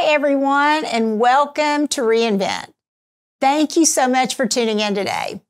Hi, everyone, and welcome to reInvent. Thank you so much for tuning in today.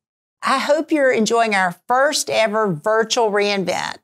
I hope you're enjoying our first ever virtual reInvent.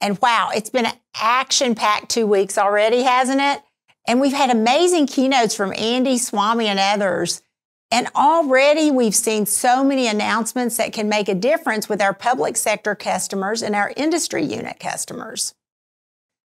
And wow, it's been an action packed two weeks already, hasn't it? And we've had amazing keynotes from Andy, Swami, and others. And already we've seen so many announcements that can make a difference with our public sector customers and our industry unit customers.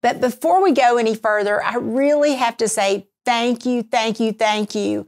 But before we go any further, I really have to say thank you, thank you, thank you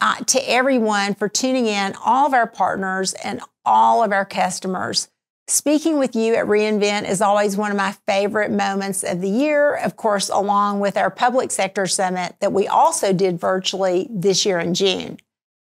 uh, to everyone for tuning in, all of our partners and all of our customers. Speaking with you at reInvent is always one of my favorite moments of the year, of course, along with our public sector summit that we also did virtually this year in June.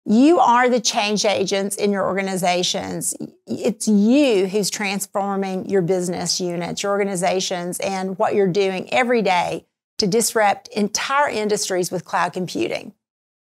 You are the change agents in your organizations. It's you who's transforming your business units, your organizations, and what you're doing every day to disrupt entire industries with cloud computing.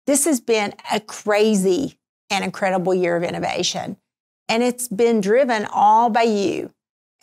This has been a crazy and incredible year of innovation, and it's been driven all by you.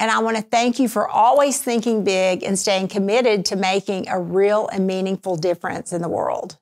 And I want to thank you for always thinking big and staying committed to making a real and meaningful difference in the world.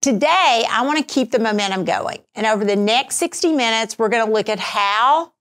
Today, I want to keep the momentum going. And over the next 60 minutes, we're going to look at how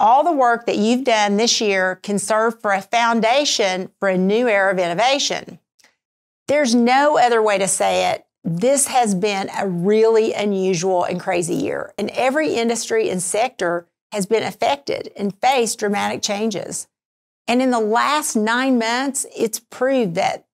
all the work that you've done this year can serve for a foundation for a new era of innovation. There's no other way to say it. This has been a really unusual and crazy year, and every industry and sector has been affected and faced dramatic changes. And in the last nine months, it's proved that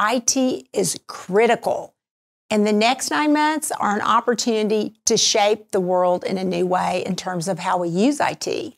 IT is critical and the next nine months are an opportunity to shape the world in a new way in terms of how we use IT.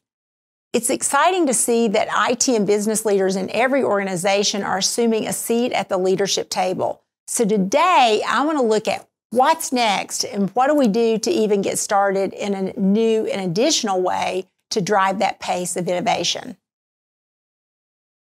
It's exciting to see that IT and business leaders in every organization are assuming a seat at the leadership table. So today, I want to look at what's next and what do we do to even get started in a new and additional way to drive that pace of innovation.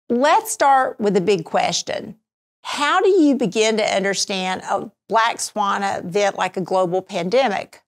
Let's start with a big question. How do you begin to understand a black swan event like a global pandemic?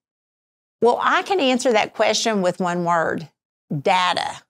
Well, I can answer that question with one word data.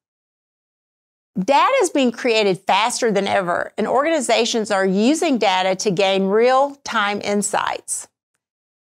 Data is being created faster than ever, and organizations are using data to gain real time insights.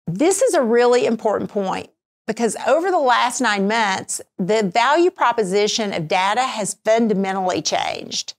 This is a really important point because over the last nine months, the value proposition of data has fundamentally changed.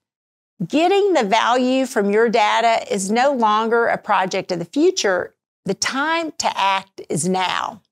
Getting the value from your data is no longer a project of the future. The time to act is now.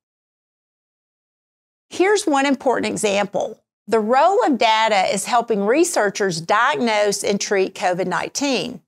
Here's one important example. The role of data is helping researchers diagnose and treat COVID 19.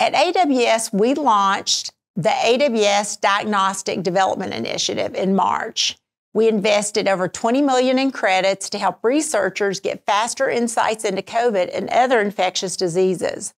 At AWS, we launched the AWS Diagnostic Development Initiative in March. We invested over 20 million in credits to help researchers get faster insights into COVID and other infectious diseases.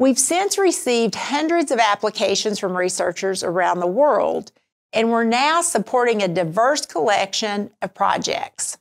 We've since received hundreds of applications from researchers around the world, and we're now supporting a diverse collection of projects,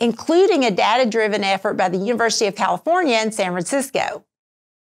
including a data driven effort by the University of California in San Francisco.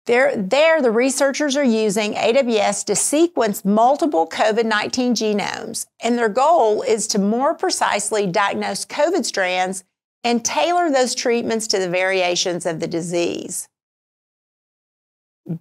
There, there, the researchers are using AWS to sequence multiple COVID 19 genomes, and their goal is to more precisely diagnose COVID strands and tailor those treatments to the variations of the disease.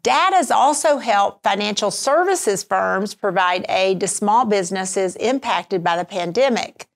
DATA's also helped financial services firms provide aid to small businesses impacted by the pandemic.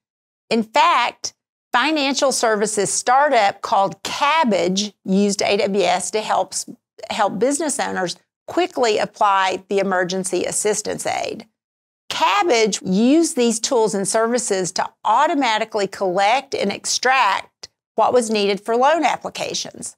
In fact, financial services startup called Kabbage used AWS to help help business owners quickly apply the emergency assistance aid. Kabbage used these tools and services to automatically collect and extract what was needed for loan applications.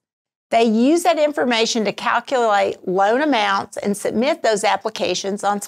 They use that information to calculate loan amounts and submit those applications on,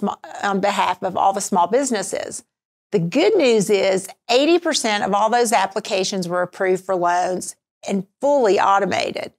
on behalf of all the small businesses. The good news is 80% of all those applications were approved for loans and fully automated.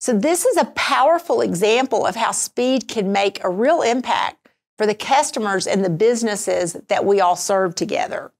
So, this is a powerful example of how speed can make a real impact for the customers and the businesses that we all serve together.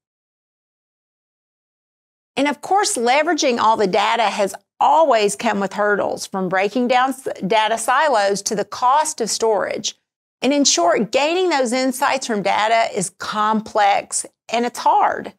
And of course, leveraging all the data has always come with hurdles from breaking down data silos to the cost of storage. And in short, gaining those insights from data is complex and it's hard.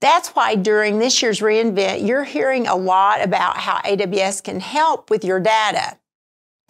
That's why during this year's reInvent, you're hearing a lot about how AWS can help with your data.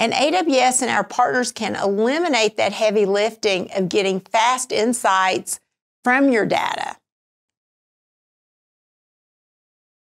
And AWS and our partners can eliminate that heavy lifting of getting fast insights from your data.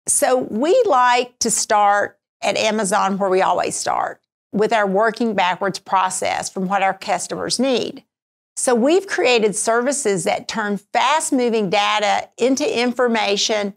So we like to start at Amazon where we always start with our working backwards process from what our customers need. So we've created services that turn fast moving data into information,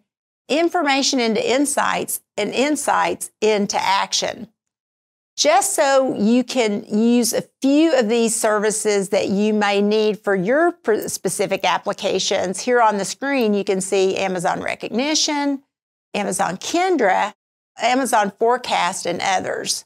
information into insights, and insights into action. Just so you can use a few of these services that you may need for your specific applications, here on the screen you can see Amazon Rekognition, Amazon Kendra, Amazon Forecast, and others.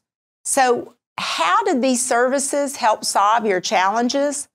So, how did these services help solve your challenges?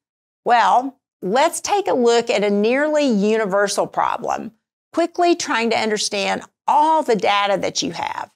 Well, let's take a look at a nearly universal problem, quickly trying to understand all the data that you have.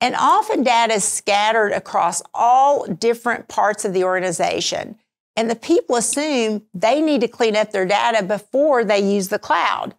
And often data is scattered across all different parts of the organization. And the people assume they need to clean up their data before they use the cloud.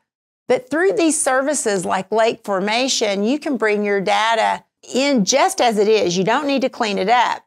But through these services like Lake Formation, you can bring your data in just as it is. You don't need to clean it up.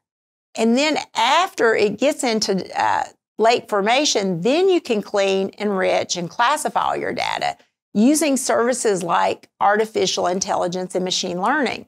And then after it gets into uh, Lake Formation, then you can clean, enrich, and classify all your data using services like artificial intelligence and machine learning.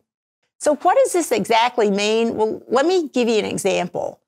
So, what does this exactly mean? Well, let me give you an example.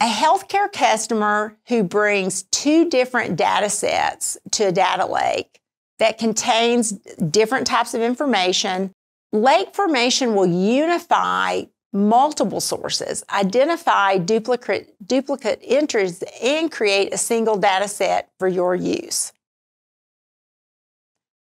A healthcare customer who brings two different data sets to a data lake that contains different types of information. Lake formation will unify multiple sources, identify duplicate, duplicate entries, and create a single data set for your use.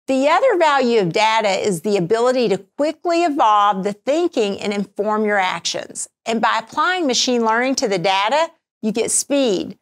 The other value of data is the ability to quickly evolve the thinking and inform your actions. And by applying machine learning to the data, you get speed,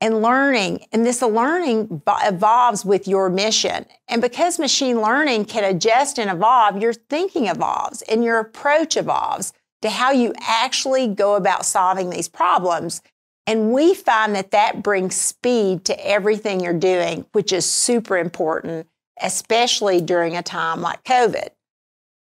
and learning. And this learning evolves with your mission. And because machine learning can adjust and evolve, your thinking evolves and your approach evolves to how you actually go about solving these problems. And we find that that brings speed to everything you're doing, which is super important, especially during a time like COVID.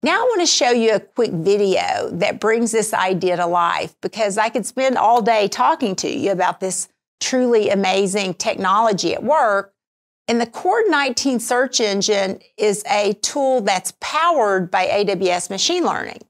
Now I want to show you a quick video that brings this idea to life because I could spend all day talking to you about this truly amazing technology at work. And the Cord 19 search engine is a tool that's powered by AWS machine learning.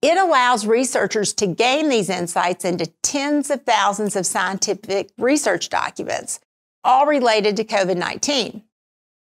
It allows researchers to gain these insights into tens of thousands of scientific research documents, all related to COVID 19.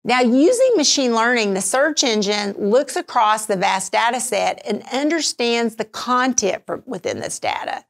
Now, using machine learning, the search engine looks across the vast data set and understands the content within this data.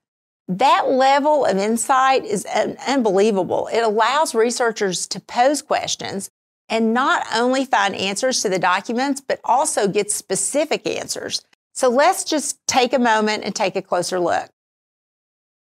That level of insight is unbelievable. It allows researchers to pose questions and not only find answers to the documents, but also get specific answers. So let's just take a moment and take a closer look.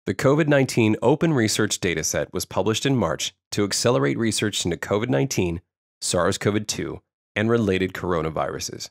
The COVID 19 Open Research Dataset was published in March to accelerate research into COVID 19, SARS CoV 2, and related coronaviruses.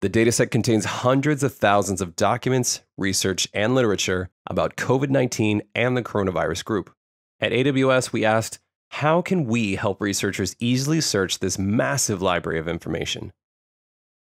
The dataset contains hundreds of thousands of documents, research, and literature about COVID 19 and the coronavirus group. At AWS, we asked, how can we help researchers easily search this massive library of information?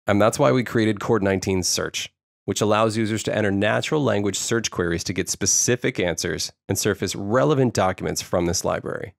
And that's why we created Cord 19 Search, which allows users to enter natural language search queries to get specific answers and surface relevant documents from this library.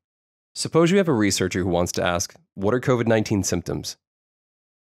Suppose you have a researcher who wants to ask, What are COVID 19 symptoms?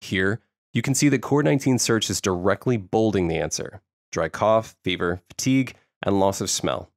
Here, you can see that Cord 19 search is directly bolding the answer dry cough, fever, fatigue, and loss of smell.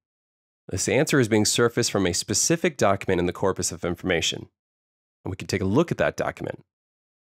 This answer is being surfaced from a specific document in the corpus of information. And we can take a look at that document.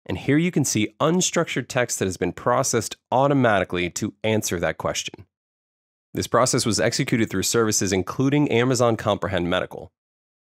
And here you can see unstructured text that has been processed automatically to answer that question. This process was executed through services including Amazon Comprehend Medical.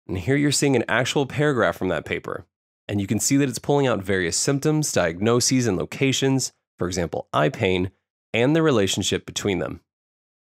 And here you're seeing an actual paragraph from that paper, and you can see that it's pulling out various symptoms, diagnoses, and locations, for example, eye pain, and the relationship between them.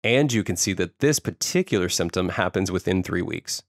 And you can see that this particular symptom happens within three weeks.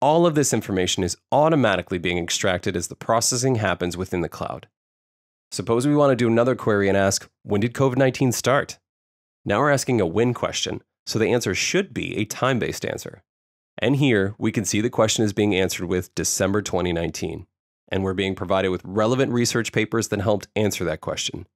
All of this information is automatically being extracted as the processing happens within the cloud. Suppose we want to do another query and ask, when did COVID 19 start? Now we're asking a when question, so the answer should be a time based answer. And here we can see the question is being answered with December 2019 and we're being provided with relevant research papers that helped answer that question.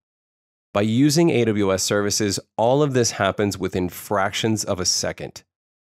By using AWS services, all of this happens within fractions of a second,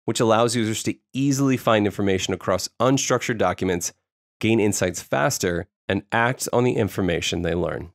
which allows users to easily find information across unstructured documents, gain insights faster, and act on the information they learn.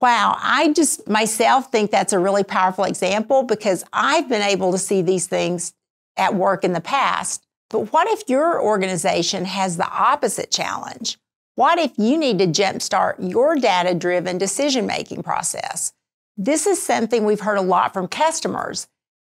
Wow, I just myself think that's a really powerful example because I've been able to see these things at work in the past. But what if your organization has the opposite challenge? What if you need to jumpstart your data driven decision making process? This is something we've heard a lot from customers.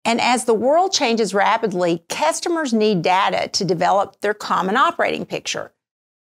And as the world changes rapidly, customers need data to develop their common operating picture.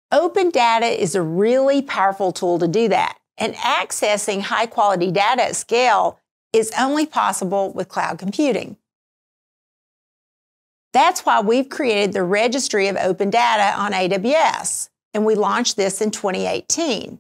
Open data is a really powerful tool to do that. And accessing high quality data at scale is only possible with cloud computing. That's why we've created the Registry of Open Data on AWS, and we launched this in 2018.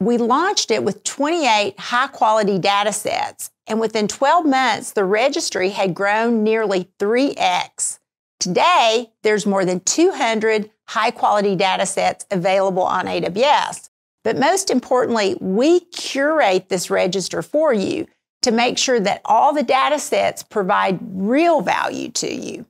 We launched it with 28 high quality data sets, and within 12 months, the registry had grown nearly 3x. Today, there's more than 200 high quality data sets available on AWS. But most importantly, we curate this register for you to make sure that all the data sets provide real value to you.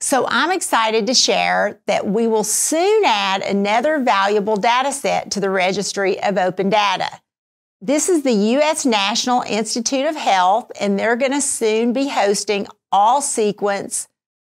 So I'm excited to share that we will soon add another valuable data set to the registry of open data. This is the U.S. National Institute of Health, and they're going to soon be hosting all sequence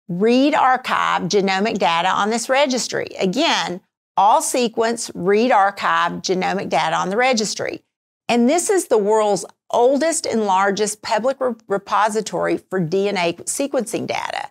read archive genomic data on this registry. Again, all sequence read archive genomic data on the registry. And this is the world's oldest and largest public re- repository for DNA sequencing data.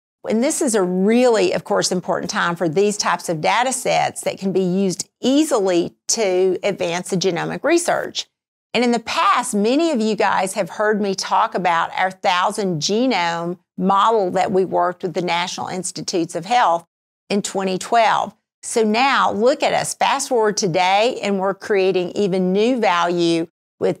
And this is a really, of course, important time for these types of data sets that can be used easily to advance the genomic research. And in the past, many of you guys have heard me talk about our thousand genome model that we worked with the National Institutes of Health in 2012. So now look at us, fast forward today, and we're creating even new value with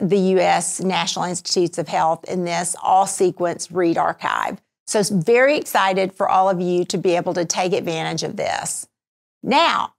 the US National Institutes of Health in this all sequence read archive. So it's very excited for all of you to be able to take advantage of this. Now,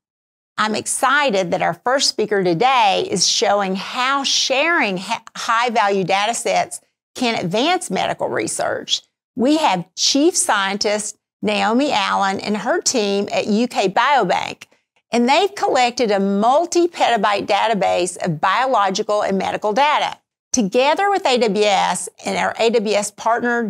I'm excited that our first speaker today is showing how sharing high value data sets can advance medical research. We have chief scientist Naomi Allen and her team at UK Biobank, and they've collected a multi petabyte database of biological and medical data. Together with AWS and our AWS partner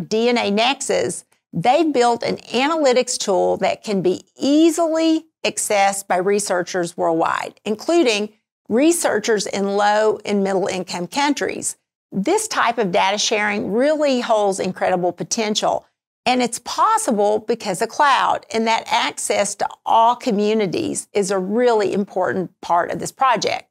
DNAnexus, they've built an analytics tool that can be easily accessed by researchers worldwide, including researchers in low and middle income countries. This type of data sharing really holds incredible potential and it's possible because of cloud, and that access to all communities is a really important part of this project.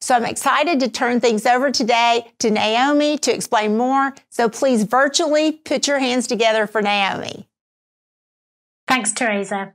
So I'm excited to turn things over today to Naomi to explain more. So please virtually put your hands together for Naomi. Thanks, Teresa.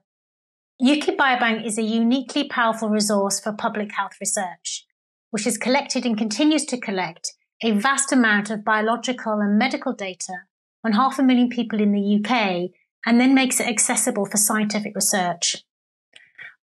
UK Biobank is a uniquely powerful resource for public health research, which has collected and continues to collect a vast amount of biological and medical data on half a million people in the UK and then makes it accessible for scientific research.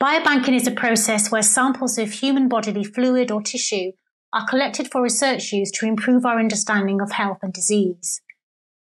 Biobanking is a process where samples of human bodily fluid or tissue are collected for research use to improve our understanding of health and disease.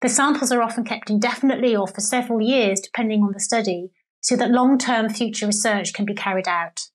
The samples are often kept indefinitely or for several years, depending on the study, so that long-term future research can be carried out.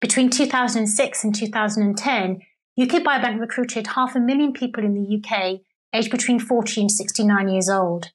Between 2006 and 2010, UK Biobank recruited half a million people in the UK aged between 40 and 69 years old.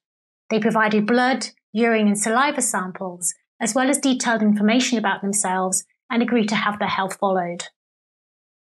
They provided blood, urine, and saliva samples, as well as detailed information about themselves, and agreed to have their health followed.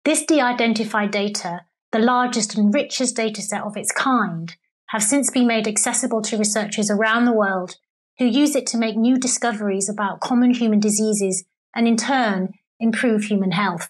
This de identified data, the largest and richest dataset of its kind, have since been made accessible to researchers around the world who use it to make new discoveries about common human diseases and, in turn, improve human health.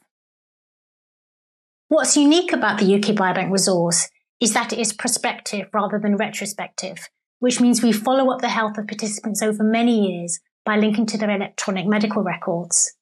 What's unique about the UK Biobank resource is that it is prospective rather than retrospective, which means we follow up the health of participants over many years by linking to their electronic medical records.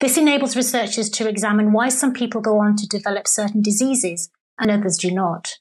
This enables researchers to examine why some people go on to develop certain diseases and others do not.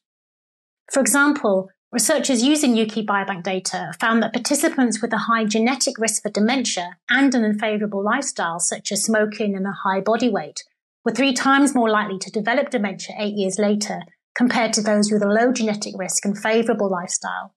For example, researchers using UK Biobank data found that participants with a high genetic risk for dementia and an unfavorable lifestyle, such as smoking and a high body weight, were three times more likely to develop dementia eight years later compared to those with a low genetic risk and favorable lifestyle,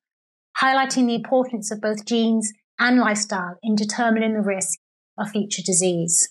highlighting the importance of both genes and lifestyle in determining the risk of future disease.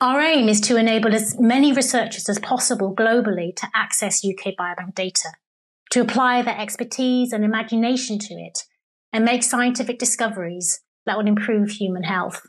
Our aim is to enable as many researchers as possible globally to access UK Biobank data, to apply their expertise and imagination to it, and make scientific discoveries that will improve human health.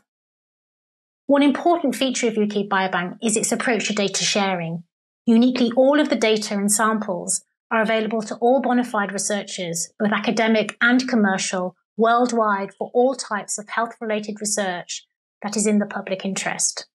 One important feature of UK Biobank is its approach to data sharing. Uniquely, all of the data and samples are available to all bona fide researchers, both academic and commercial, worldwide for all types of health related research that is in the public interest.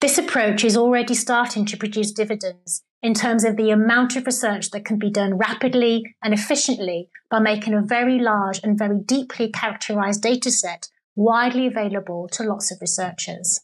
This approach is already starting to produce dividends in terms of the amount of research that can be done rapidly and efficiently by making a very large and very deeply characterized data set widely available to lots of researchers.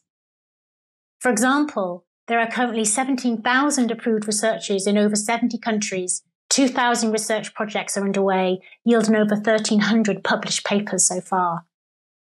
For example, there are currently 17,000 approved researchers in over 70 countries. 2,000 research projects are underway, yielding over 1,300 published papers so far.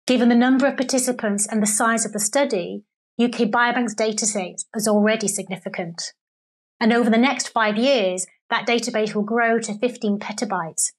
Given the number of participants and the size of the study, UK Biobank's dataset is already significant. And over the next five years, that database will grow to 15 petabytes.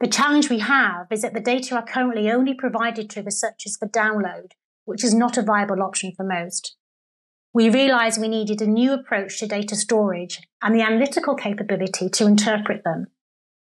The challenge we have is that the data are currently only provided to researchers for download, which is not a viable option for most. We realized we needed a new approach to data storage and the analytical capability to interpret them.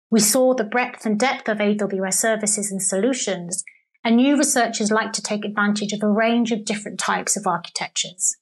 We saw the breadth and depth of AWS services and solutions and new researchers like to take advantage of a range of different types of architectures.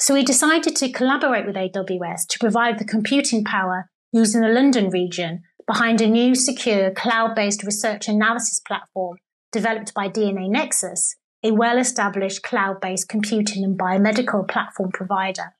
So we decided to collaborate with AWS to provide the computing power used in the London region behind a new secure cloud-based research analysis platform developed by DNAnexus, a well-established cloud-based computing and biomedical platform provider.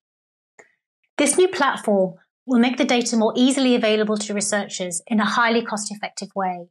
This new platform will make the data more easily available to researchers in a highly cost-effective way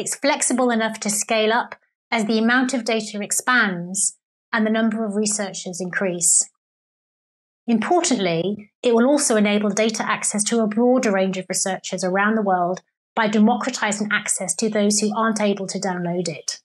it's flexible enough to scale up as the amount of data expands and the number of researchers increase. Importantly, it will also enable data access to a broader range of researchers around the world by democratizing access to those who aren't able to download it.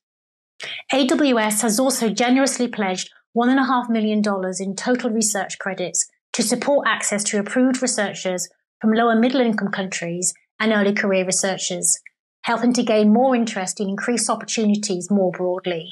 AWS has also generously pledged $1.5 million in total research credits to support access to approved researchers from lower middle income countries and early career researchers helping to gain more interest in increased opportunities more broadly.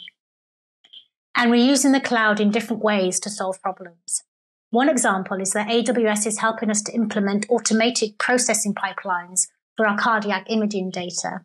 And we're using the cloud in different ways to solve problems. One example is that AWS is helping us to implement automated processing pipelines for our cardiac imaging data.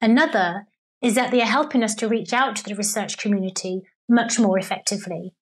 Another is that they are helping us to reach out to the research community much more effectively.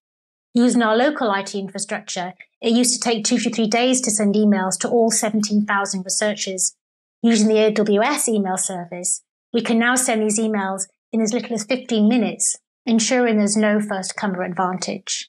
Using our local IT infrastructure, it used to take two to three days to send emails to all 17,000 researchers Using the AWS email service, we can now send these emails in as little as 15 minutes, ensuring there's no first comer advantage.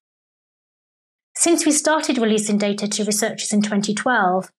Since we started releasing data to researchers in 2012,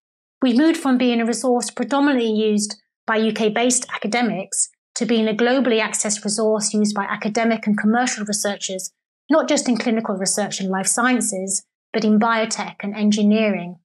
we've moved from being a resource predominantly used by UK based academics to being a globally accessed resource used by academic and commercial researchers, not just in clinical research and life sciences, but in biotech and engineering,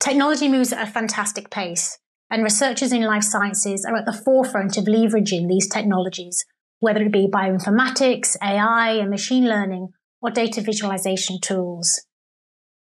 Technology moves at a fantastic pace, and researchers in life sciences are at the forefront of leveraging these technologies, whether it be bioinformatics, AI, and machine learning, or data visualization tools.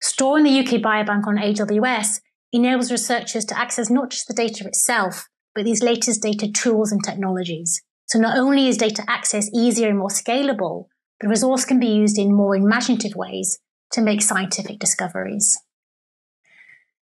Storing the UK Biobank on AWS enables researchers to access not just the data itself, but these latest data tools and technologies. So not only is data access easier and more scalable, the resource can be used in more imaginative ways to make scientific discoveries.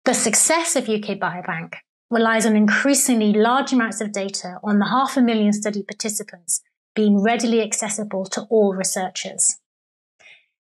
The success of UK Biobank relies on increasingly large amounts of data on the half a million study participants being readily accessible to all researchers.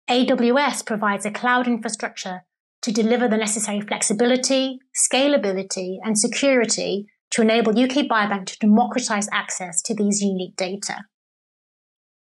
AWS provides a cloud infrastructure to deliver the necessary flexibility, scalability, and security to enable UK Biobank to democratize access to these unique data.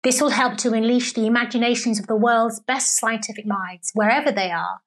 This will help to unleash the imaginations of the world's best scientific minds, wherever they are,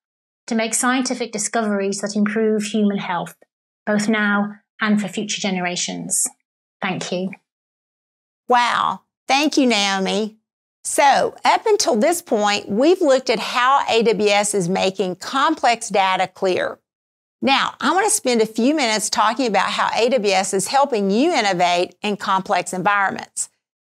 to make scientific discoveries that improve human health, both now and for future generations. Thank you. Wow. Thank you, Naomi. So, up until this point, we've looked at how AWS is making complex data clear. Now, I want to spend a few minutes talking about how AWS is helping you innovate in complex environments.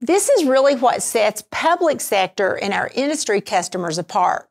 This is really what sets public sector and our industry customers apart.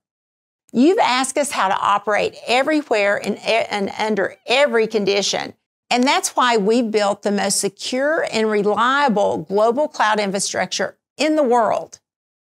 You've asked us how to operate everywhere and, and under every condition. And that's why we built the most secure and reliable global cloud infrastructure in the world.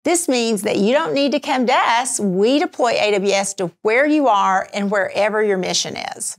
This means that you don't need to come to us. We deploy AWS to where you are and wherever your mission is.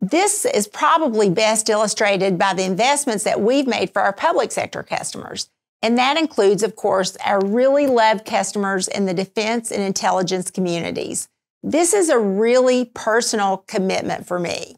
This is probably best illustrated by the investments that we've made for our public sector customers. And that includes, of course, our really loved customers in the defense and intelligence communities. This is a really personal commitment for me.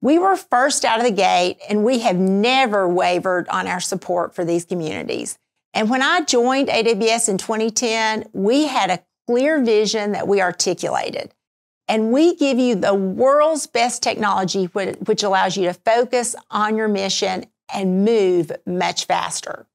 We were first out of the gate and we have never wavered on our support for these communities. And when I joined AWS in 2010, we had a clear vision that we articulated. And we give you the world's best technology, which allows you to focus on your mission and move much faster.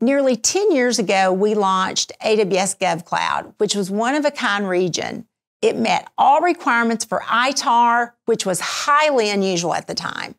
Nearly 10 years ago, we launched AWS GovCloud, which was one of a kind region. It met all requirements for ITAR, which was highly unusual at the time.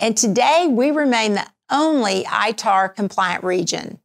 And today, we remain the only ITAR compliant region.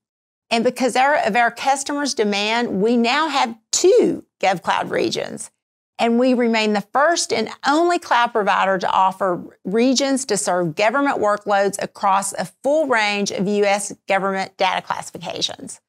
And because of our customers' demand, we now have two GovCloud regions. And we remain the first and only cloud provider to offer regions to serve government workloads across a full range of U.S. government data classifications.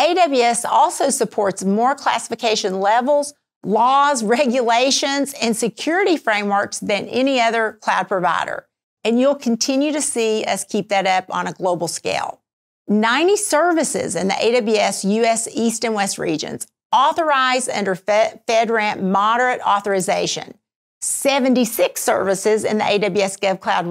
AWS also supports more classification levels, laws, regulations, and security frameworks than any other cloud provider. And you'll continue to see us keep that up on a global scale. 90 services in the AWS US East and West regions authorized under FedRAMP moderate authorization. 76 services in the AWS GovCloud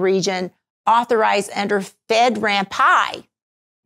region authorized under FedRAMP High.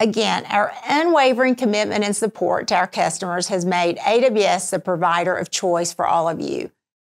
Again, our unwavering commitment and support to our customers has made AWS the provider of choice for all of you.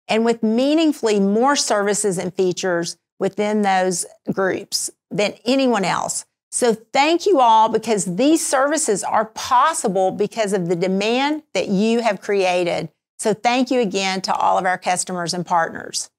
And with meaningfully more services and features within those groups than anyone else, so thank you all because these services are possible because of the demand that you have created. So thank you again to all of our customers and partners.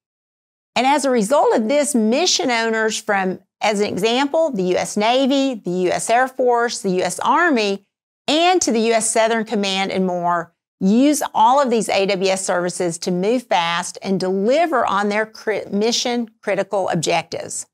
And as a result of this, mission owners from, as an example, the U.S. Navy, the U.S. Air Force, the U.S. Army, and to the U.S. Southern Command and more, use all of these AWS services to move fast and deliver on their mission critical objectives.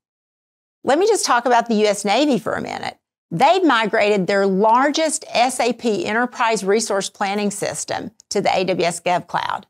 Let me just talk about the US Navy for a minute. They've migrated their largest SAP enterprise resource planning system to the AWS GovCloud.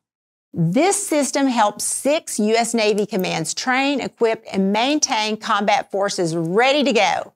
This system helps six U.S. Navy commands train, equip, and maintain combat forces ready to go.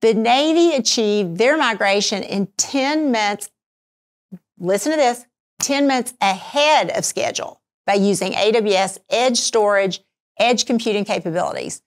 The Navy achieved their migration in 10 months. Listen to this 10 months ahead of schedule by using AWS Edge storage, edge computing capabilities.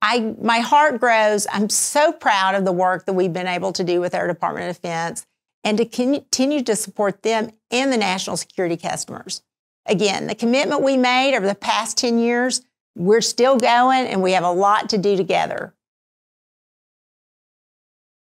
I, my heart grows. I'm so proud of the work that we've been able to do with our Department of Defense and to continue to support them and the national security customers. Again, the commitment we made over the past 10 years, we're still going and we have a lot to do together.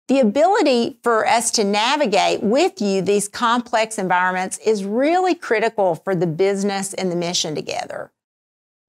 The ability for us to navigate with you these complex environments is really critical for the business and the mission together.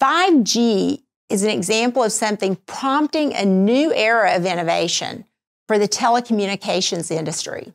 5G is an example of something prompting a new era of innovation for the telecommunications industry.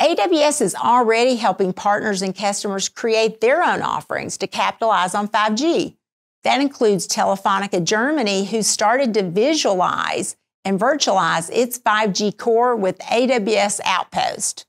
AWS is already helping partners and customers create their own offerings to capitalize on 5G. That includes Telefonica Germany, who started to visualize and virtualize its 5G core with AWS Outpost.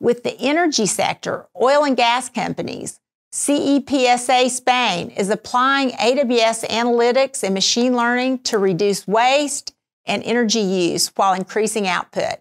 With the energy sector, oil and gas companies, CEPSA Spain is applying AWS analytics and machine learning to reduce waste and energy use while increasing output.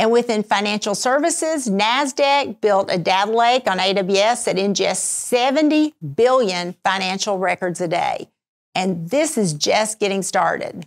And within financial services, NASDAQ built a data lake on AWS that ingests 70 billion financial records a day. And this is just getting started.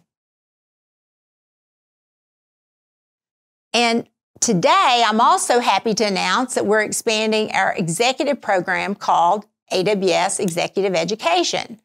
And Today, I'm also happy to announce that we're expanding our executive program called AWS Executive Education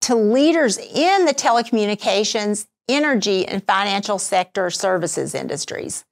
to leaders in the telecommunications, energy, and financial sector services industries.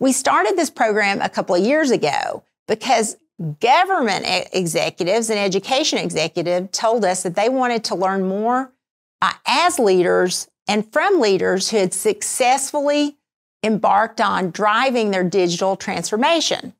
We started this program a couple of years ago because government executives and education executives told us that they wanted to learn more uh, as leaders and from leaders who had successfully embarked on driving their digital transformation.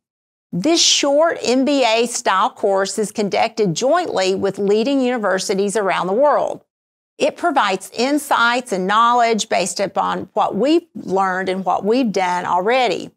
This short MBA style course is conducted jointly with leading universities around the world. It provides insights and knowledge based upon what we've learned and what we've done already.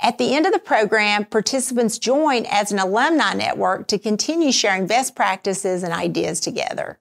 At the end of the program, participants join as an alumni network to continue sharing best practices and ideas together.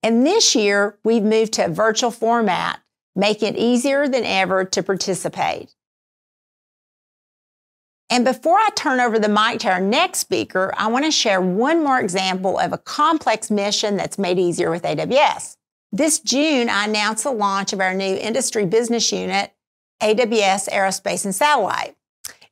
And this year, we've moved to a virtual format, making it easier than ever to participate. And before I turn over the mic to our next speaker, I want to share one more example of a complex mission that's made easier with AWS. This June, I announced the launch of our new industry business unit, AWS Aerospace and Satellite.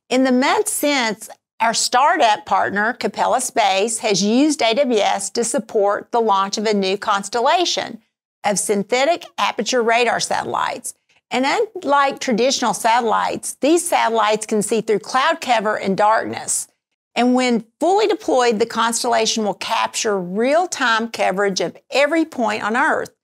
In the months since, our startup partner, Capella Space, has used AWS to support the launch of a new constellation of synthetic aperture radar satellites. And unlike traditional satellites, these satellites can see through cloud cover and darkness. And when fully deployed, the constellation will capture real time coverage of every point on Earth.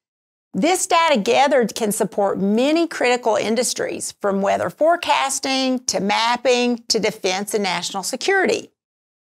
This data gathered can support many critical industries, from weather forecasting to mapping to defense and national security.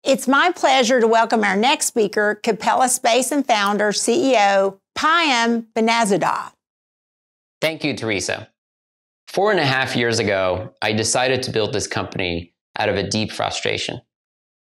It's my pleasure to welcome our next speaker, Capella Space and founder, CEO, Payam Banazadeh. Thank you, Teresa. Four and a half years ago, I decided to build this company out of a deep frustration.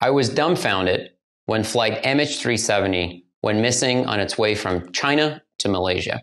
I was dumbfounded when flight MH370 went missing on its way from China to Malaysia.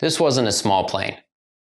This wasn't a small plane.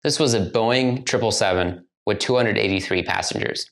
This was a Boeing 777 with 283 passengers.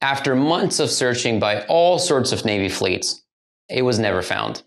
After months of searching by all sorts of Navy fleets, it was never found.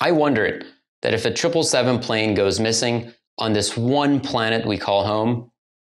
I wondered that if a 777 plane goes missing on this one planet we call home,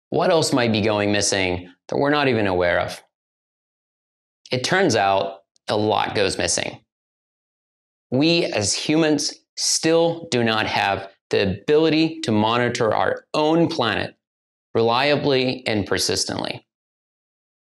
what else might be going missing that we're not even aware of? It turns out a lot goes missing. We as humans still do not have the ability to monitor our own planet reliably and persistently.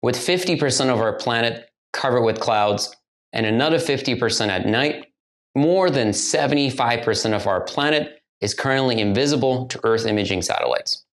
With 50% of our planet covered with clouds and another 50% at night, more than 75% of our planet is currently invisible to Earth imaging satellites,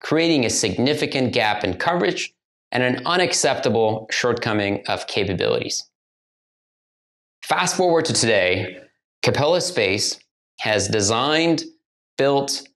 creating a significant gap in coverage and an unacceptable shortcoming of capabilities. Fast forward to today, Capella Space has designed, built,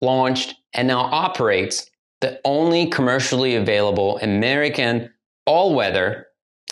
launched, and now operates the only commercially available American all weather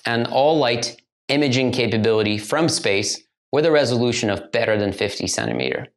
and all light imaging capability from space with a resolution of better than 50 centimeter.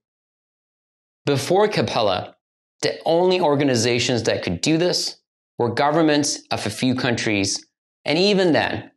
Before Capella, the only organizations that could do this were governments of a few countries, and even then,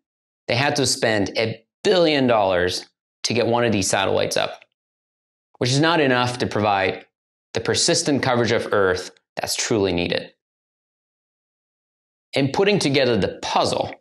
they had to spend a billion dollars to get one of these satellites up which is not enough to provide the persistent coverage of Earth that's truly needed. In putting together the puzzle,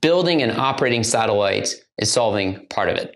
building and operating satellites is solving part of it,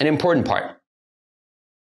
an important part.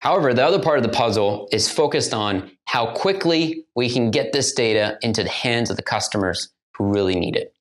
However, the other part of the puzzle is focused on how quickly we can get this data into the hands of the customers who really need it.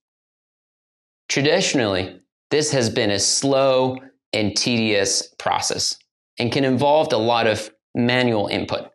Traditionally, this has been a slow and tedious process and can involve a lot of manual input.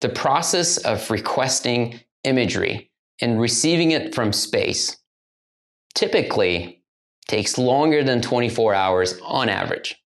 The process of requesting imagery and receiving it from space typically takes longer than 24 hours on average,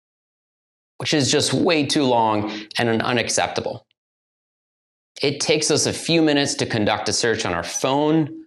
which is just way too long and unacceptable. It takes us a few minutes to conduct a search on our phone,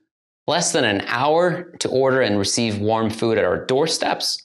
less than an hour to order and receive warm food at our doorsteps,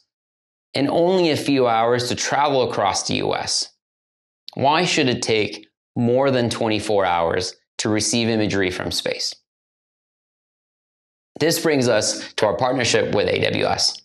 and only a few hours to travel across the US. Why should it take more than 24 hours to receive imagery from space? This brings us to our partnership with AWS.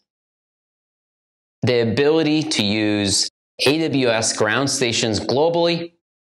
The ability to use AWS ground stations globally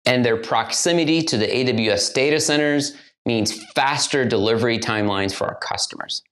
and their proximity to the AWS data centers means faster delivery timelines for our customers.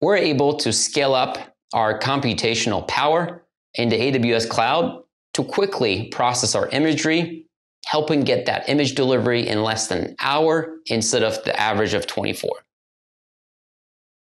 We're able to scale up our computational power in the AWS cloud to quickly process our imagery, helping get that image delivery in less than an hour instead of the average of 24.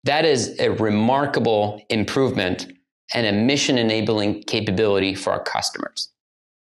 That is a remarkable improvement and a mission enabling capability for our customers.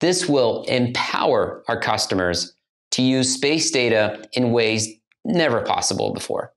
this will empower our customers to use space data in ways never possible before.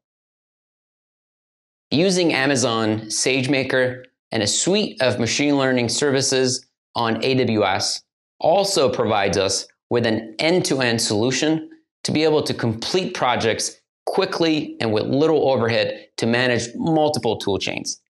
Using Amazon SageMaker and a suite of machine learning services on AWS also provides us with an end to end solution to be able to complete projects quickly and with little overhead to manage multiple tool chains.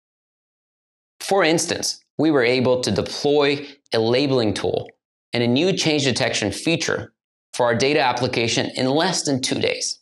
For instance, we were able to deploy a labeling tool and a new change detection feature for our data application in less than two days.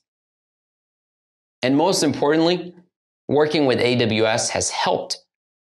And most importantly, working with AWS has helped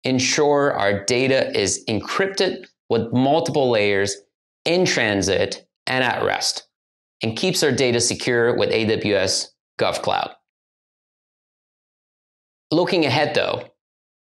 ensure our data is encrypted with multiple layers in transit and at rest, and keeps our data secure with AWS GovCloud. Looking ahead though,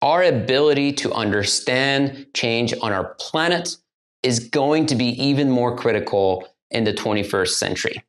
our ability to understand change on our planet is going to be even more critical in the 21st century.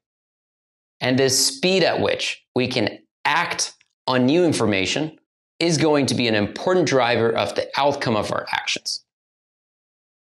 And the speed at which we can act on new information is going to be an important driver of the outcome of our actions.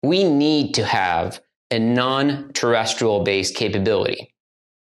We need to have a non terrestrial based capability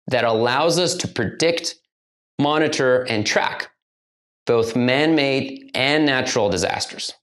that allows us to predict, monitor, and track both man made and natural disasters.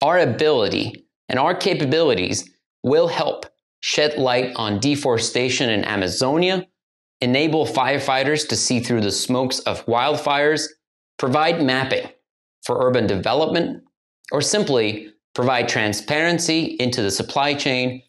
Our ability and our capabilities will help shed light on deforestation in Amazonia, enable firefighters to see through the smokes of wildfires, provide mapping for urban development, or simply provide transparency into the supply chain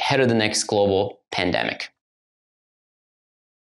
ahead of the next global pandemic.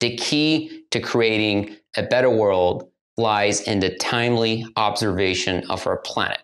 The key to creating a better world lies in the timely observation of our planet.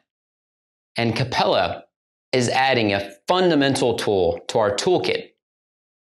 And Capella is adding a fundamental tool to our toolkit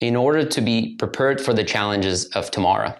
in order to be prepared for the challenges of tomorrow.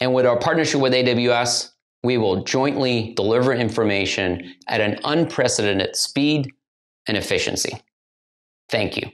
And with our partnership with AWS, we will jointly deliver information at an unprecedented speed and efficiency. Thank you.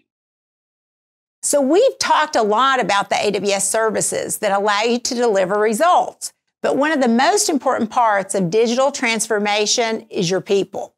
So, we've talked a lot about the AWS services that allow you to deliver results. But one of the most important parts of digital transformation is your people.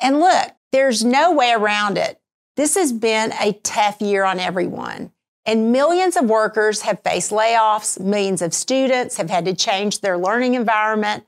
And look, there's no way around it. This has been a tough year on everyone. And millions of workers have faced layoffs, millions of students have had to change their learning environment,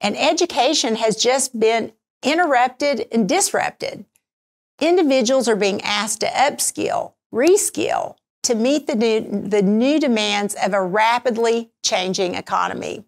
and education has just been interrupted and disrupted. Individuals are being asked to upskill, reskill, to meet the new, the new demands of a rapidly changing economy.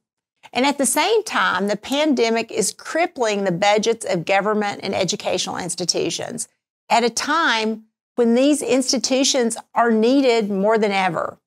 And at the same time, the pandemic is crippling the budgets of government and educational institutions at a time when these institutions are needed more than ever.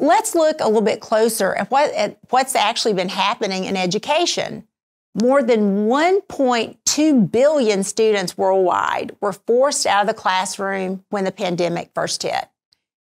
Let's look a little bit closer at, what, at what's actually been happening in education. More than 1.2 billion students worldwide were forced out of the classroom when the pandemic first hit.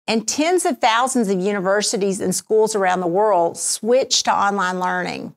And tens of thousands of universities and schools around the world switched to online learning.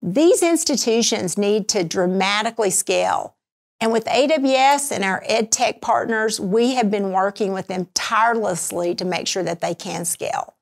These institutions need to dramatically scale. And with AWS and our EdTech partners, we have been working with them tirelessly to make sure that they can scale.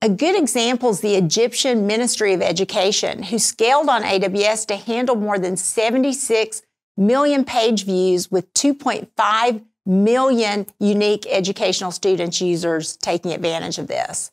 A good example is the Egyptian Ministry of Education, who scaled on AWS to handle more than 76 million page views with 2.5 million unique educational students users taking advantage of this.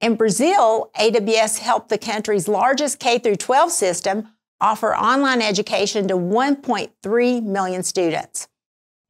In Brazil, AWS helped the country's largest K 12 system offer online education to 1.3 million students.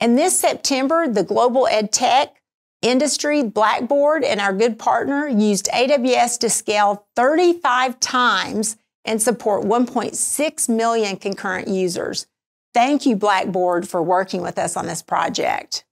And this September, the global ed tech industry, Blackboard, and our good partner used AWS to scale 35 times and support 1.6 million concurrent users. Thank you, Blackboard, for working with us on this project.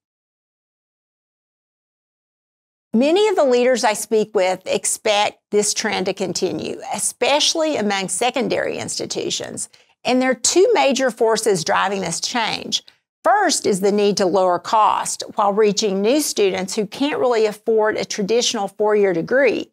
Many of the leaders I speak with expect this trend to continue, especially among secondary institutions. And there are two major forces driving this change. First is the need to lower cost while reaching new students who can't really afford a traditional four year degree.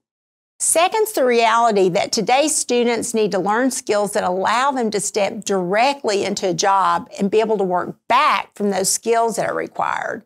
Second's the reality that today's students need to learn skills that allow them to step directly into a job and be able to work back from those skills that are required.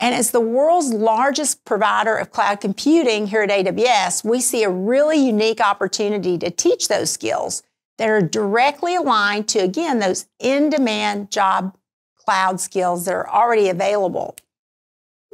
And as the world's largest provider of cloud computing here at AWS, we see a really unique opportunity to teach those skills that are directly aligned to, again, those in demand job cloud skills that are already available.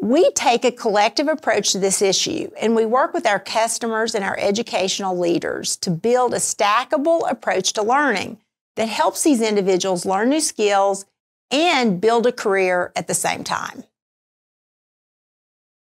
We take a collective approach to this issue and we work with our customers and our educational leaders to build a stackable approach to learning that helps these individuals learn new skills and build a career at the same time.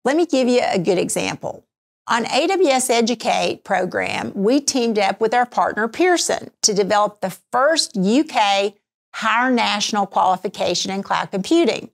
Let me give you a good example. On AWS Educate program, we teamed up with our partner Pearson to develop the first UK higher national qualification in cloud computing.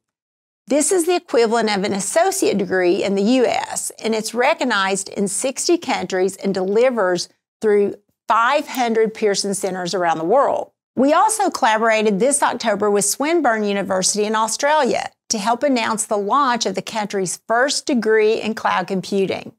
This is the equivalent of an associate degree in the US, and it's recognized in 60 countries and delivers through 500 Pearson centers around the world. We also collaborated this October with Swinburne University in Australia to help announce the launch of the country's first degree in cloud computing.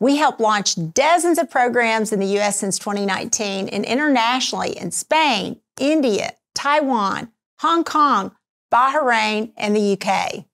We helped launch dozens of programs in the US since 2019 and internationally in Spain, India, Taiwan, Hong Kong, Bahrain, and the UK.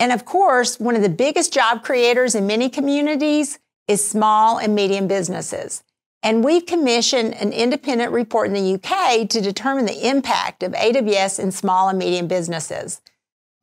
And of course, one of the biggest job creators in many communities is small and medium businesses. And we've commissioned an independent report in the UK to determine the impact of AWS in small and medium businesses.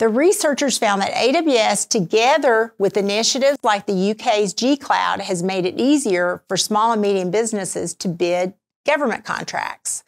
The researchers found that AWS, together with initiatives like the UK's G Cloud, has made it easier for small and medium businesses to bid government contracts.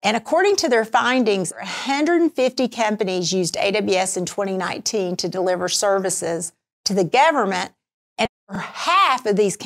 And according to their findings, 150 companies used AWS in 2019 to deliver services to the government, and half of these,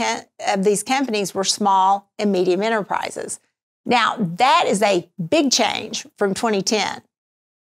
of these companies were small and medium enterprises. Now, that is a big change from 2010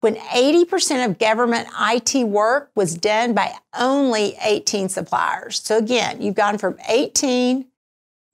when 80% of government IT work was done by only 18 suppliers. So again, you've gone from 18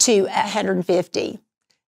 to 150.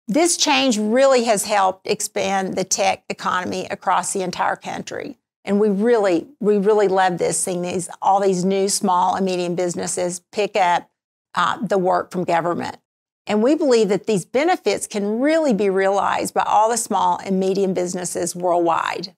This change really has helped expand the tech economy across the entire country. And we really, we really love this, seeing these all these new small and medium businesses pick up uh, the work from government. And we believe that these benefits can really be realized by all the small and medium businesses worldwide.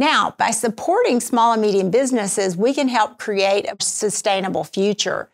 Now, by supporting small and medium businesses, we can help create a sustainable future.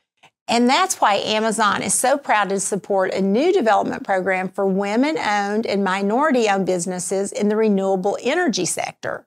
And that's why Amazon is so proud to support a new development program for women owned and minority owned businesses in the renewable energy sector.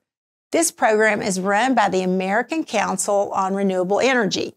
This program is run by the American Council on Renewable Energy.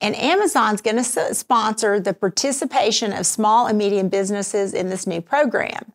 And Amazon's going to sponsor the participation of small and medium businesses in this new program.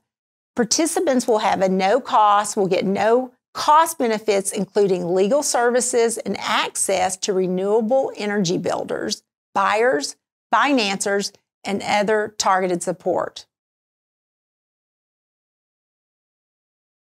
Participants will have a no cost, will get no cost benefits, including legal services and access to renewable energy builders, buyers, financiers, and other targeted support.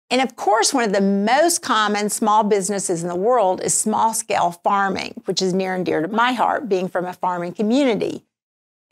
And of course, one of the most common small businesses in the world is small scale farming, which is near and dear to my heart, being from a farming community.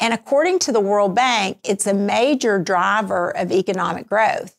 And according to the World Bank, it's a major driver of economic growth.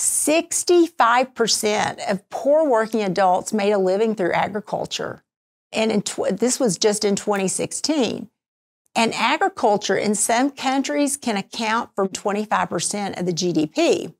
65% of poor working adults made a living through agriculture. And this was just in 2016. And agriculture in some countries can account for 25% of the GDP.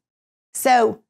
So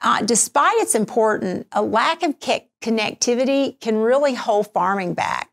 uh, despite its importance, a lack of connectivity can really hold farming back.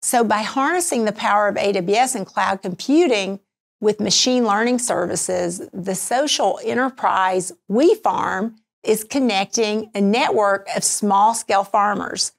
So, by harnessing the power of AWS and cloud computing with machine learning services, the social enterprise WeFarm is connecting a network of small scale farmers.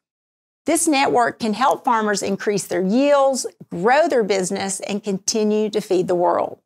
This network can help farmers increase their yields, grow their business, and continue to feed the world.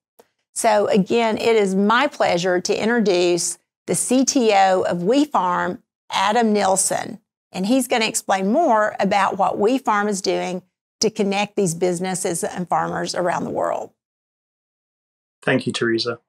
So, again, it is my pleasure to introduce the CTO of WeFarm, Adam Nilsson. And he's going to explain more about what WeFarm is doing to connect these businesses and farmers around the world. Thank you, Teresa.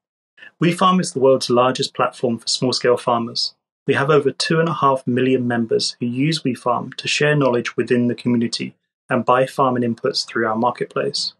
WeFarm is the world's largest platform for small scale farmers. We have over 2.5 million members who use WeFarm to share knowledge within the community and buy farming inputs through our marketplace.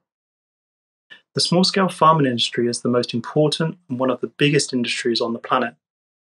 The small scale farming industry is the most important and one of the biggest industries on the planet.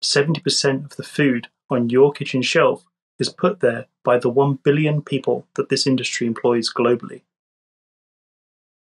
70% of the food on your kitchen shelf is put there by the 1 billion people that this industry employs globally.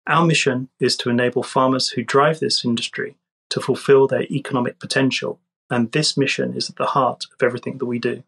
Our mission is to enable farmers who drive this industry to fulfill their economic potential, and this mission is at the heart of everything that we do.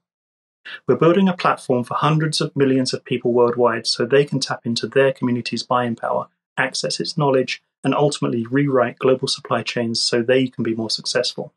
We're building a platform for hundreds of millions of people worldwide so they can tap into their community's buying power, access its knowledge, and ultimately rewrite global supply chains so they can be more successful.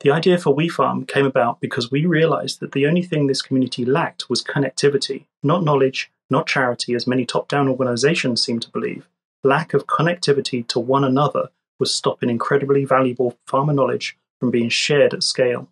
The idea for WeFarm came about because we realized that the only thing this community lacked was connectivity, not knowledge, not charity, as many top down organizations seem to believe. Lack of connectivity to one another was stopping incredibly valuable farmer knowledge from being shared at scale.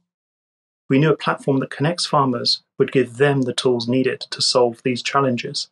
We knew a platform that connects farmers would give them the tools needed to solve these challenges.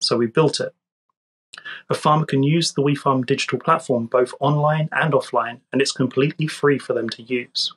So we built it. A farmer can use the WeFarm digital platform both online and offline, and it's completely free for them to use.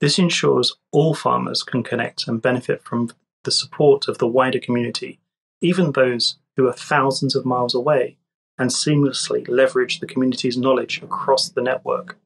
This ensures all farmers can connect and benefit from the support of the wider community, even those who are thousands of miles away, and seamlessly leverage the community's knowledge across the network.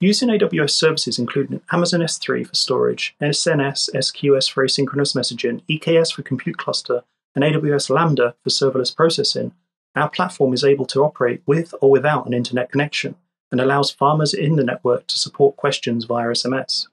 Using AWS services including Amazon S3 for storage, SNS, SQS for asynchronous messaging, EKS for compute cluster, and AWS Lambda for serverless processing, our platform is able to operate with or without an internet connection and allows farmers in the network to support questions via SMS.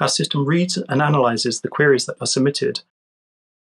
Our system reads and analyzes the queries that are submitted,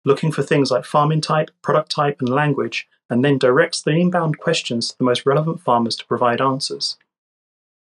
looking for things like farming type, product type, and language, and then directs the inbound questions to the most relevant farmers to provide answers.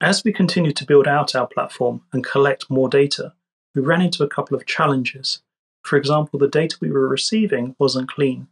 As we continued to build out our platform and collect more data, we ran into a couple of challenges. For example, the data we were receiving wasn't clean.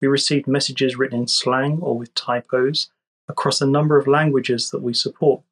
We received messages written in slang or with typos, across a number of languages that we support,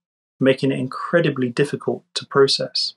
making it incredibly difficult to process.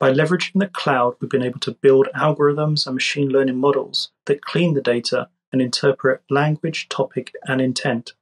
By leveraging the cloud, we've been able to build algorithms and machine learning models that clean the data and interpret language, topic, and intent.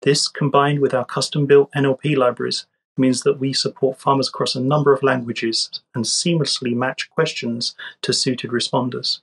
This, combined with our custom built NLP libraries, means that we support farmers across a number of languages and seamlessly match questions to suited responders.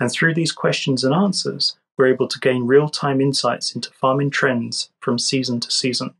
And through these questions and answers, we're able to gain real-time insights into farming trends from season to season.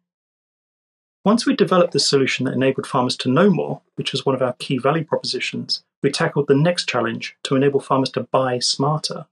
Once we developed this solution that enabled farmers to know more, which was one of our key value propositions, we tackled the next challenge to enable farmers to buy smarter.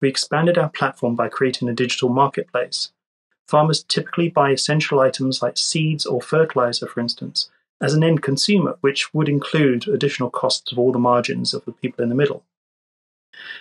We expanded our platform by creating a digital marketplace. Farmers typically buy essential items like seeds or fertilizer, for instance, as an end consumer, which would include additional costs of all the margins of the people in the middle.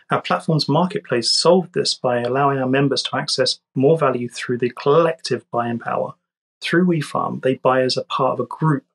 Our platform's marketplace solved this by allowing our members to access more value through the collective buying power. Through WeFarm, they buy as a part of a group,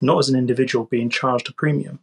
not as an individual being charged a premium.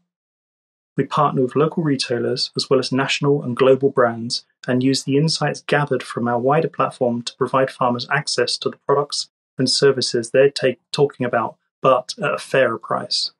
We partner with local retailers as well as national and global brands and use the insights gathered from our wider platform to provide farmers access to the products and services they're take, talking about, but at a fairer price.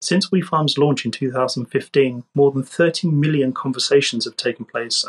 Since WeFarm's launch in 2015, more than 30 million conversations have taken place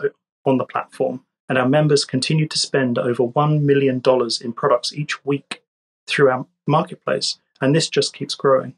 on the platform, and our members continue to spend over $1 million in products each week through our marketplace, and this just keeps growing.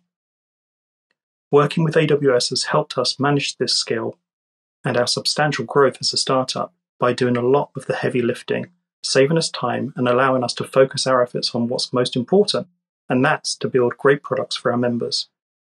Working with AWS has helped us manage this scale and our substantial growth as a startup by doing a lot of the heavy lifting, saving us time and allowing us to focus our efforts on what's most important, and that's to build great products for our members.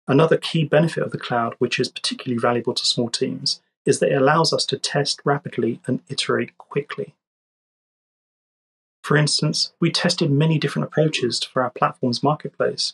Another key benefit of the cloud, which is particularly valuable to small teams, is that it allows us to test rapidly and iterate quickly. For instance, we tested many different approaches for our platform's marketplace.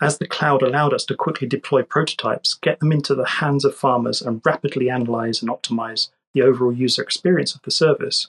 As the cloud allowed us to quickly deploy prototypes, get them into the hands of farmers, and rapidly analyze and optimize the overall user experience of the service.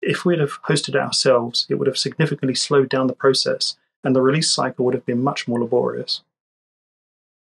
If we'd have hosted it ourselves, it would have significantly slowed down the process, and the release cycle would have been much more laborious.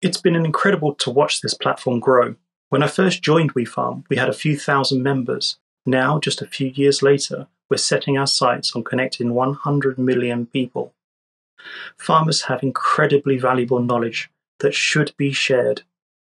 It's been incredible to watch this platform grow. When I first joined WeFarm, we had a few thousand members. Now, just a few years later, we're setting our sights on connecting 100 million people. Farmers have incredibly valuable knowledge that should be shared,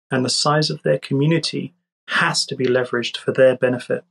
and the size of their community has to be leveraged for their benefit.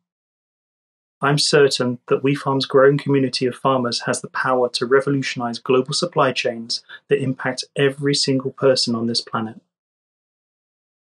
I'm certain that WeFarm's growing community of farmers has the power to revolutionize global supply chains that impact every single person on this planet.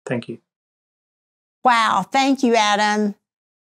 Thank you. Wow. Thank you, Adam.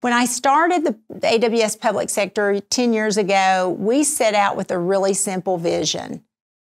When I started the AWS public sector 10 years ago, we set out with a really simple vision.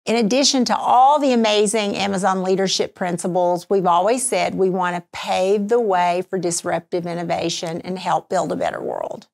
In addition to all the amazing Amazon leadership principles, we've always said we want to pave the way for disruptive innovation and help build a better world.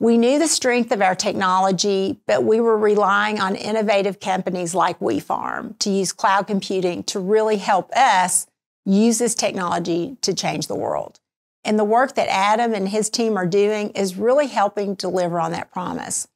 We knew the strength of our technology, but we were relying on innovative companies like WeFarm to use cloud computing to really help us use this technology to change the world. And the work that Adam and his team are doing is really helping deliver on that promise.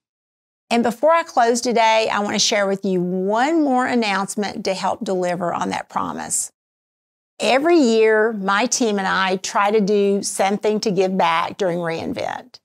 And before I close today, I want to share with you one more announcement to help deliver on that promise. Every year, my team and I try to do something to give back during reInvent.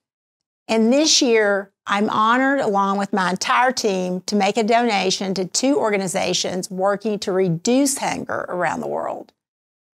And this year, I'm honored, along with my entire team, to make a donation to two organizations working to reduce hunger around the world.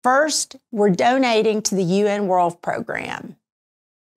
First, we're donating to the UN World Program.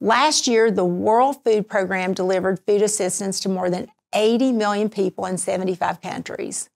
Last year, the World Food Program delivered food assistance to more than 80 million people in 75 countries.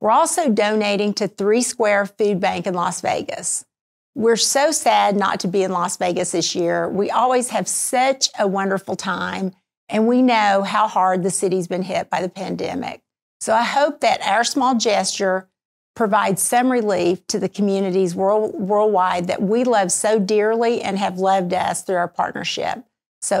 We're also donating to Three Square Food Bank in Las Vegas. We're so sad not to be in Las Vegas this year. We always have such a wonderful time, and we know how hard the city's been hit by the pandemic. So I hope that our small gesture provides some relief to the communities world, worldwide that we love so dearly and have loved us through our partnership. So,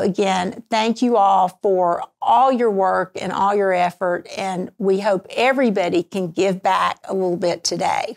again, thank you all for all your work and all your effort. And we hope everybody can give back a little bit today.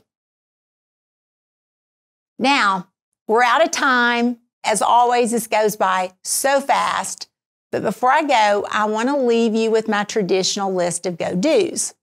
Now, we're out of time. As always, this goes by so fast. But before I go, I want to leave you with my traditional list of go dos.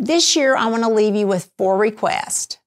This year, I want to leave you with four requests.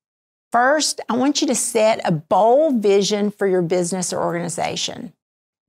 First, I want you to set a bold vision for your business or organization.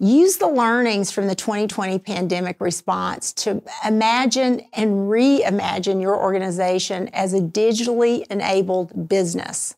Use the learnings from the 2020 pandemic response to imagine and reimagine your organization as a digitally enabled business.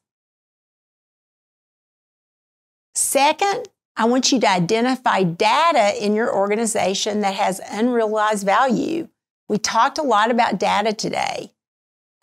Second, I want you to identify data in your organization that has unrealized value. We talked a lot about data today.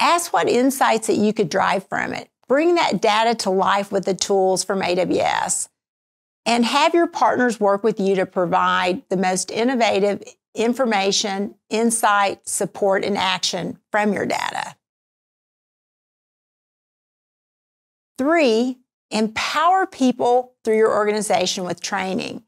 Ask what insights that you could drive from it. Bring that data to life with the tools from AWS. And have your partners work with you to provide the most innovative information, insight, support, and action from your data. Three, Empower people through your organization with training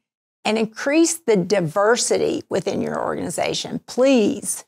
and increase the diversity within your organization, please.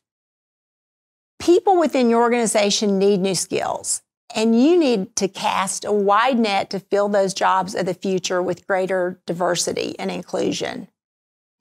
People within your organization need new skills, and you need to cast a wide net to fill those jobs of the future with greater diversity and inclusion.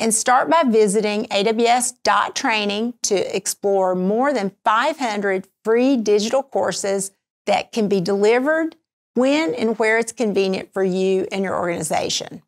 And start by visiting aws.training to explore more than 500 free digital courses that can be delivered when and where it's convenient for you and your organization.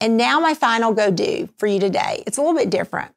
And now, my final go do for you today. It's a little bit different.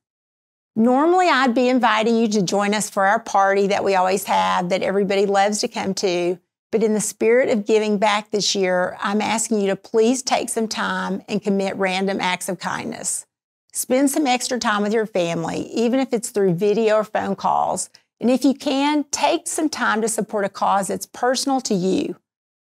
Normally, I'd be inviting you to join us for our party that we always have, that everybody loves to come to. But in the spirit of giving back this year, I'm asking you to please take some time and commit random acts of kindness. Spend some extra time with your family, even if it's through video or phone calls. And if you can, take some time to support a cause that's personal to you.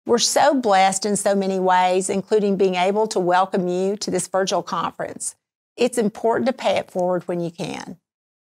We're so blessed in so many ways, including being able to welcome you to this virtual conference. It's important to pay it forward when you can.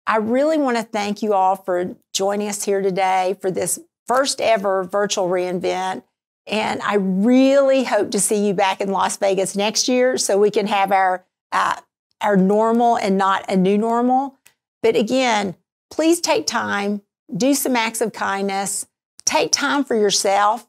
I really want to thank you all for joining us here today for this first ever virtual reInvent. And I really hope to see you back in Las Vegas next year so we can have our, uh, our normal and not a new normal. But again, please take time, do some acts of kindness, take time for yourself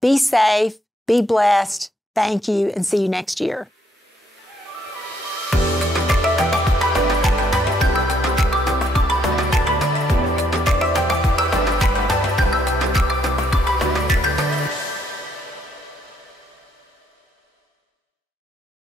be safe, be blessed. Thank you, and see you next year.